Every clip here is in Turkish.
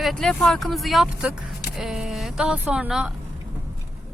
Evet L parkımızı yaptık. Ee, daha sonra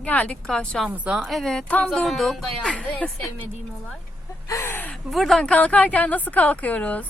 geldik kavşağımıza. Evet tam durduk. Dayandı. En sevmediğim olay. Buradan kalkarken nasıl kalkıyoruz?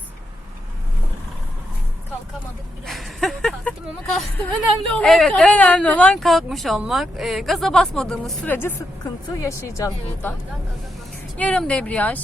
Kalkamadık birazcık zor kalktım ama kalktım. Önemli olan Evet kalktım. önemli olan kalkmış olmak. Ee, gaza basmadığımız sürece sıkıntı yaşayacağız Evet, burada. o yüzden gaza basacağım. Yarım debriyaj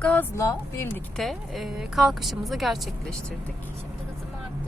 gazla birlikte e, kalkışımızı gerçekleştirdik. Şimdi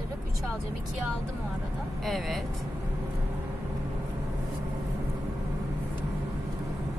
arttırıp 3 alacağım. 2'yi aldım o arada. Evet.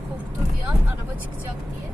Korktum bir an araba çıkacak diye.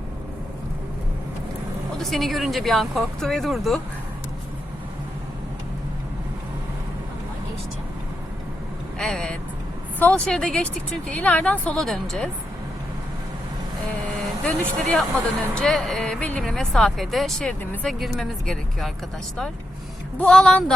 O da seni görünce bir an korktu ve durdu. Ama geçeceğim. Evet. Sol şeride geçtik çünkü ileriden sola döneceğiz. Ee, dönüşleri yapmadan önce e, belli bir mesafede şeridimize girmemiz gerekiyor arkadaşlar bu alanda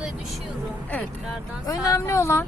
30'a düşüyorum. Evet. Tekrardan Önemli olan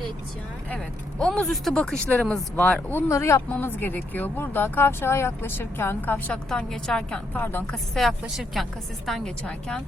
evet omuz üstü bakışlarımız var. Bunları yapmamız gerekiyor. Burada kavşağa yaklaşırken, kavşaktan geçerken, pardon kasise yaklaşırken, kasisten geçerken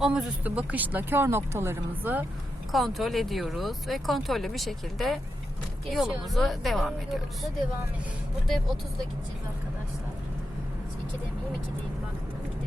omuz üstü bakışla kör noktalarımızı kontrol ediyoruz ve kontrollü bir şekilde Geçiyoruz. yolumuza devam Yolumuza ediyoruz. devam ediyoruz. Burada hep 30'da gideceğiz arkadaşlar. Hiç 2 demeyeyim 2 değil baktım. 2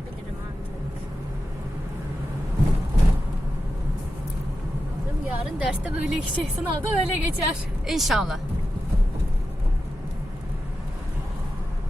Umarım yarın derste böyle geçecek. Sınavda öyle geçer. İnşallah.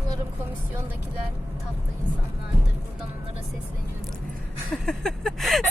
Umarım komisyondakiler tatlı insanlardır. Buradan onlara sesleniyorum.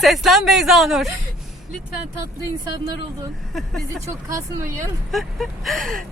Seslen Beyza Nur. Lütfen tatlı insanlar olun. Bizi çok kasmayın.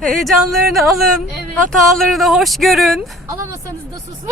Heyecanlarını alın. Evet. Hatalarını hoş görün. Alamasanız da susun.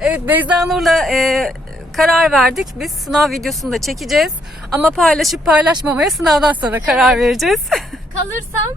Evet Beyza Nur'la e, karar verdik. Biz sınav videosunu da çekeceğiz. Ama paylaşıp paylaşmamaya sınavdan sonra karar vereceğiz. Kalırsam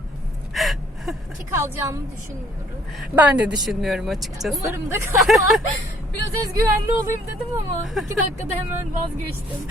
ki kalacağımı düşünmüyorum. ben de düşünmüyorum açıkçası. Umarım da kalmam. Biraz özgüvenli olayım dedim ama iki dakikada hemen vazgeçtim.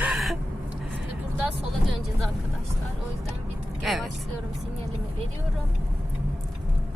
İşte burada sola döneceğiz arkadaşlar. O yüzden bir Evet. yavaşlıyorum. Sinyalimi veriyorum.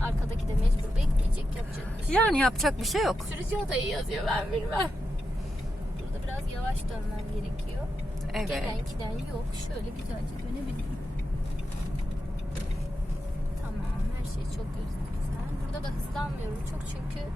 Arkadaki de mecbur bekleyecek. Yapacak bir şey. Yani yapacak bir şey yok. Sürücü odayı yazıyor ben bilmem. Biraz yavaş dönmem gerekiyor. Evet. Gelen giden yok. Şöyle güzelce dönebilirim. Tamam her şey çok güzel. Burada da hızlanmıyorum çok çünkü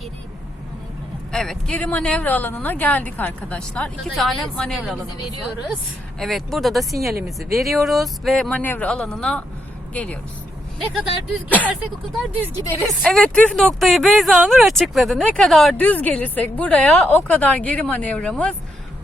geri manevra. Evet, geri manevra alanına geldik arkadaşlar. Burada İki tane manevra alanımız var. veriyoruz. Evet, burada da sinyalimizi veriyoruz ve manevra alanına geliyoruz. Ne kadar düz gidersek o kadar düz gideriz. Evet püf noktayı Beyza Nur açıkladı. Ne kadar düz gelirsek buraya o kadar geri manevramız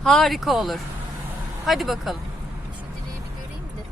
harika olur. Hadi bakalım. Şu direği bir göreyim de.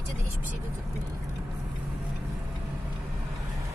Gece de hiçbir şey gözükmüyor.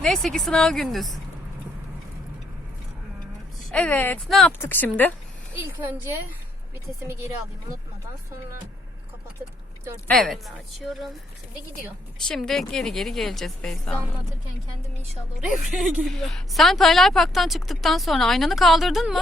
Neyse ki sınav gündüz. Tamam. Şimdi Evet ne yaptık şimdi? İlk önce vitesimi geri alayım unutmadan. Sonra kapatıp dört Evet. evet. açıyorum. Şimdi gidiyor. Şimdi geri geri geleceğiz Beyza. Nur. anlatırken kendim inşallah oraya buraya geliyor. Sen paralel parktan çıktıktan sonra aynanı kaldırdın mı?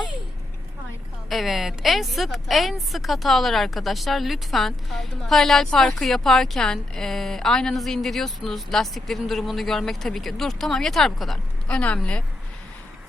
Hayır. Evet. En En sık hata. en sık hatalar arkadaşlar lütfen Kaldım paralel arkadaşlar. parkı yaparken e, aynanızı indiriyorsunuz. Lastiklerin durumunu görmek tabii ki. Dur tamam yeter bu kadar. Önemli.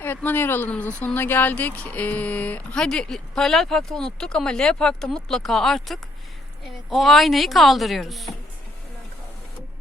Evet manevra alanımızın sonuna geldik. E, hadi paralel parkta unuttuk ama L parkta mutlaka artık Evet, o aynayı kaldırıyoruz.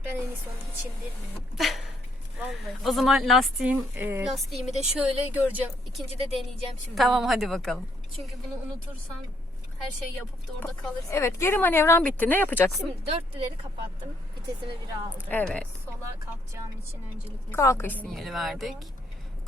Ben en iyisi onu hiç indirmeyeyim. Vallahi. O zaman lastiğin e, Lastiğimi de şöyle göreceğim. İkinci de deneyeceğim şimdi. tamam hadi bakalım. Çünkü bunu unutursam her şeyi yapıp da orada kalırsam. Evet geri manevran bitti. Ne yapacaksın? Şimdi dörtlüleri kapattım. Vitesimi bir aldım. Evet. Sola kalkacağım için öncelikle Kalkış sinyali verdik.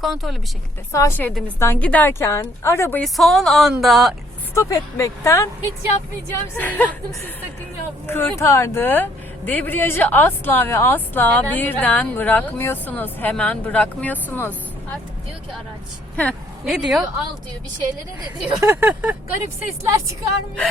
Kontrollü bir şekilde sağ şeridimizden giderken arabayı son anda stop etmekten Hiç yapmayacağım şeyi yaptım siz sakın yapmayın. kurtardı. Debriyajı asla ve asla Hemen birden bırakmıyorsunuz. Hemen bırakmıyorsunuz. Artık diyor ki araç. Ne diyor? Al diyor bir şeylere de diyor. Garip sesler çıkarmıyor.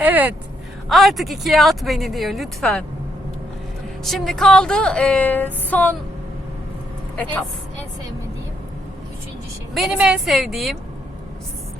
Evet. Artık ikiye at beni diyor lütfen. Şimdi kaldı e, son En, etap. en sevmediğim üçüncü şey. Benim en sevdiğim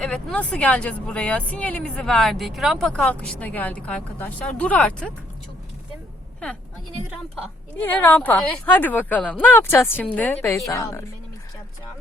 Evet nasıl geleceğiz buraya? Sinyalimizi verdik. Rampa kalkışına geldik arkadaşlar. Dur artık. çok gittim. Heh. Ha, yine rampa. Yine rampa. Evet. Hadi bakalım. Ne yapacağız şimdi İlk Beyza geri Nur? aldım benim ilk yapacağım.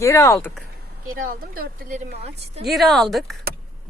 Geri aldık. Geri aldım dörtlülerimi açtım. Geri aldık.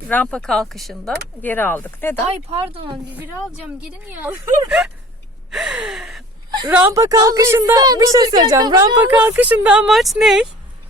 rampa kalkışında geri aldık. Neden? Ay pardon bir biri alacağım. Geri niye aldın? rampa kalkışında bir şey söyleyeceğim. Rampa kalkışında amaç ne?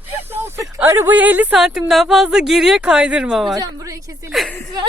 Arabayı 50 santimden fazla geriye kaydırmamak. Hocam burayı keselim lütfen.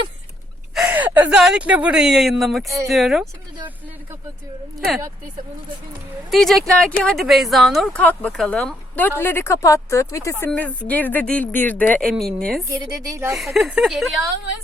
Özellikle burayı yayınlamak Evet. istiyorum. Şimdi dörtlüleri kapatıyorum. Niye yaptıysam onu da bilmiyorum. Diyecekler ki hadi Beyza Nur kalk bakalım. Dörtleri kapattık. Vitesimiz geride değil birde eminiz. Geride değil ha sakın siz geriye almayın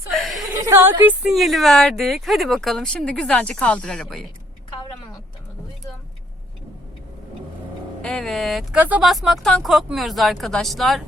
Kalkış sinyali verdik. Hadi bakalım şimdi güzelce kaldır arabayı. Evet. Gaza basmaktan korkmuyoruz arkadaşlar.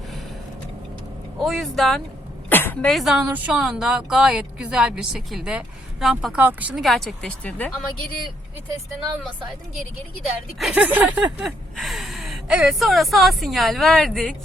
O yüzden Beyza Nur şu anda gayet güzel bir şekilde rampa kalkışını gerçekleştirdi. Ama geri vitesten almasaydım geri geri giderdik. Evet sonra sağ sinyal verdik.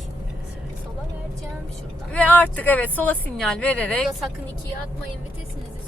Şimdi sola vereceğim şuradan. Ve artık evet sola sinyal vererek Burada sakın ikiye atmayın vitesinizi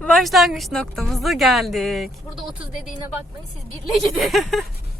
başlangıç noktamıza geldik. Burada 30 dediğine bakmayın siz birle gidin.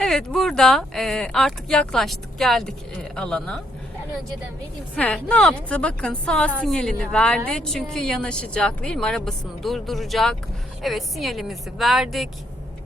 Evet burada e, artık yaklaştık geldik e, alana. Ben önceden vereyim He, sinyalini. ne yaptı? Bakın sağ, Sağ sinyalini sinyal verdi. verdi. Çünkü yanaşacak değil mi? Arabasını durduracak. Evet sinyalimizi verdik.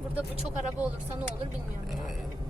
Burada bu çok araba olursa ne olur bilmiyorum.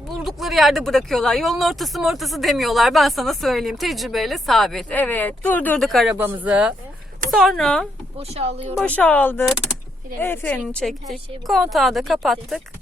Buldukları yerde bırakıyorlar. Yolun ortası ortası demiyorlar. Ben sana söyleyeyim. Tecrübeyle sabit. Evet durdurduk arabamızı. Sonra Boşa alıyorum. boşa aldık. Frenini frenini çektim. Her çektik. şey bu Kontağı kadar. da Bitti. kapattık.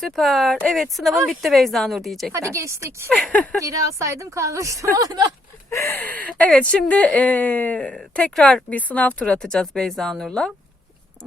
Süper. Evet sınavın bitti Beyza Nur diyecekler. Hadi geçtik. Geri alsaydım kalmıştım orada. Evet şimdi e, tekrar bir sınav turu atacağız Beyza Nur'la.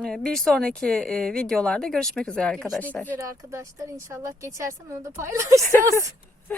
E, bir sonraki e, videolarda görüşmek üzere arkadaşlar. Görüşmek üzere arkadaşlar. İnşallah geçersem onu da paylaşacağız.